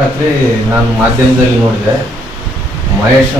ರಾತ್ರಿ ನಾನು ಮಾಧ್ಯಮದಲ್ಲಿ ನೋಡಿದೆ, ಮಹೇಶ್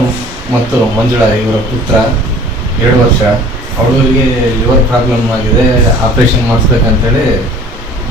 ಮತ್ತು ಮಂಜುಳಾ ಇವರ ಪುತ್ರ, ಎರಡು ವರ್ಷ. ಅವಳಿಗೆ ಲಿವರ್ ಪ್ರಾಬ್ಲಮ್ ಆಗಿದೆ, ಆಪ್ರೇಷನ್ ಮಾಡಿಸ್ಬೇಕಂತೇಳಿ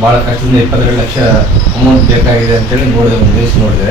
ಭಾಳ ಕಷ್ಟದಿಂದ ಇಪ್ಪತ್ತೆರಡು ಲಕ್ಷ ಅಮೌಂಟ್ ಬೇಕಾಗಿದೆ ಅಂತೇಳಿ ನೋಡಿದೆ, ಒಂದು ನ್ಯೂಸ್ ನೋಡಿದೆ.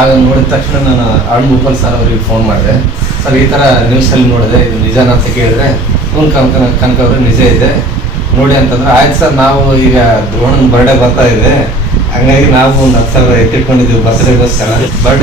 ಆಗ ನೋಡಿದ ತಕ್ಷಣ ನಾನು ಅರುಣ್ ಗೋಪಾಲ್ ಸರ್ ಅವರಿಗೆ ಫೋನ್ ಮಾಡಿದೆ. ಸರ್, ಈ ಥರ ನ್ಯೂಸಲ್ಲಿ ನೋಡಿದೆ, ಇದು ನಿಜನಾ ಅಂತ ಕೇಳಿದ್ರೆ ಹ್ಞೂ ಕನಕ ಕನಕ ಅವರು ನಿಜ ಇದೆ. ನೋಡಿ ಅಂತಂದ್ರೆ, ಆಯ್ತು ಸರ್, ನಾವು ಈಗ ದ್ರೋಣನ ಬರ್ಡೇ ಬರ್ತಾ ಇದೆ. ಹಂಗಾಗಿ ನಾವು ಒಂದು ಹತ್ತು ಸಾವಿರ ಎತ್ತಿಟ್ಕೊಂಡಿದ್ದೀವಿ ಬರ್ತ್ಡೇಗೋಸ್ಕರ ಬಟ್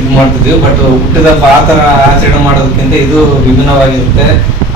ಇದು ಮಾಡ್ತಿದ್ದೀವಿ ಬಟ್ ಹುಟ್ಟಿದಪ್ಪ ಆ ಥರ ಆಚರಣೆ ಮಾಡೋದಕ್ಕಿಂತ ಇದು ವಿಭಿನ್ನವಾಗಿರುತ್ತೆ.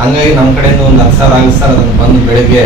ಹಂಗಾಗಿ ನಮ್ಮ ಕಡೆಯಿಂದ ಒಂದು ಹತ್ತು ಸಾವಿರ ಆಗುತ್ತೆ ಸರ್ ಅದನ್ನು ಬಂದು ಬೆಳಿಗ್ಗೆ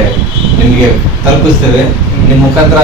ನಿಮಗೆ ತಲುಪಿಸ್ತೇವೆ. ನಿಮ್ಮ ಮುಖಾಂತರ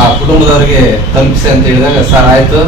ಆ ಕುಟುಂಬದವರಿಗೆ ತಲುಪಿಸಿ ಅಂತ ಹೇಳಿದಾಗ, ಸರ್, ಆಯಿತು,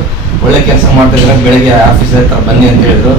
ಒಳ್ಳೆ ಕೆಲಸ ಮಾಡ್ತಿದ್ರೆ ಬೆಳಿಗ್ಗೆ ಆಫೀಸ್ ಹತ್ರ ಬನ್ನಿ ಅಂತ ಹೇಳಿದ್ರು.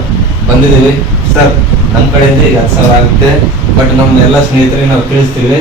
ಬಂದಿದ್ದೀವಿ. ಸರ್ ನಮ್ಮ ಕಡೆಯಿಂದ ಈಗ ಹತ್ತು ಸಾವಿರ ಆಗುತ್ತೆ. ಬಟ್ ನಮ್ಮ ಎಲ್ಲ ಸ್ನೇಹಿತರಿಗೆ ನಾವು ತಿಳಿಸ್ತೀವಿ.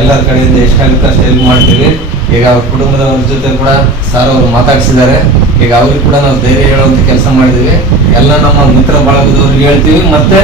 ಎಲ್ಲರ ಕಡೆಯಿಂದ ಎಷ್ಟಾಗುತ್ತೆ ಅಷ್ಟು ಹೆಲ್ಪ್ ಮಾಡ್ತೀವಿ. ಈಗ ಅವ್ರ ಕುಟುಂಬದವ್ರ ಜೊತೆ ಕೂಡ ಸರ್ ಅವರು ಮಾತಾಡಿಸಿದ್ದಾರೆ. ಈಗ ಅವ್ರಿಗೆ ಕೂಡ ನಾವು ಧೈರ್ಯ ಹೇಳುವಂತ ಕೆಲಸ ಮಾಡಿದೀವಿ ಎಲ್ಲ ನಮ್ಮ ಮಿತ್ರ ಬಳಗದವ್ರಿಗೆ ಹೇಳ್ತೀವಿ. ಮತ್ತೆ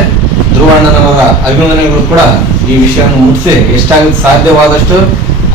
ಧ್ರುವಣ್ಣನವರ ಅಭಿಮಾನಿಗಳು ಕೂಡ ಈ ವಿಷಯವನ್ನು ಮುಟ್ಟಿಸಿ ಎಷ್ಟಾಗುತ್ತೆ ಸಾಧ್ಯವಾದಷ್ಟು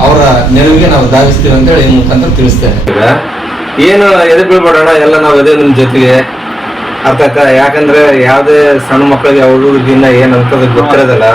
ಅವರ ನೆರವಿಗೆ ನಾವು ಧಾವಿಸ್ತೀವಿ ಅಂತ ಹೇಳಿ ಮುಖಾಂತರ ತಿಳಿಸ್ತೇನೆ. ಏನು ಎದೆ ಬೀಳ್ಬೇಡೋಣ ಎಲ್ಲ ನಾವು ಎದೆ ನಿಮ್ಮ ಜೊತೆಗೆ. ಅರ್ಥ ಯಾಕಂದ್ರೆ ಯಾವುದೇ ಸಣ್ಣ ಮಕ್ಕಳಿಗೆ ಅವ್ರಿಗಿನ್ನ ಏನ್ ಅಂತದ್ ಗೊತ್ತಿರೋದಿಲ್ಲ.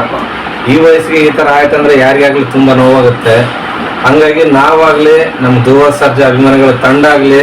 ಈ ವಯಸ್ಸಿಗೆ ಈ ತರ ಆಯ್ತಂದ್ರೆ ಯಾರಿಗಾಗ್ಲಿ ತುಂಬಾ ನೋವಾಗುತ್ತೆ. ಹಂಗಾಗಿ ನಾವಾಗಲಿ ನಮ್ಮ ಧ್ರುವ ಸರ್ಜಾ ಅಭಿಮಾನಿಗಳ ತಂಡ ಆಗಲಿ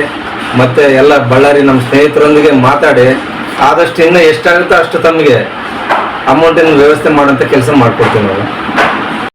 ಮತ್ತೆ ಎಲ್ಲ ಬಳ್ಳಾರಿ ನಮ್ಮ ಸ್ನೇಹಿತರೊಂದಿಗೆ ಮಾತಾಡಿ ಆದಷ್ಟು ಇನ್ನೂ ಎಷ್ಟಾಗುತ್ತೋ ಅಷ್ಟು ತಮಗೆ ಅಮೌಂಟಿನ ವ್ಯವಸ್ಥೆ ಮಾಡೋಂಥ ಕೆಲಸ ಮಾಡ್ಕೊಡ್ತೀವಿ ನಾವು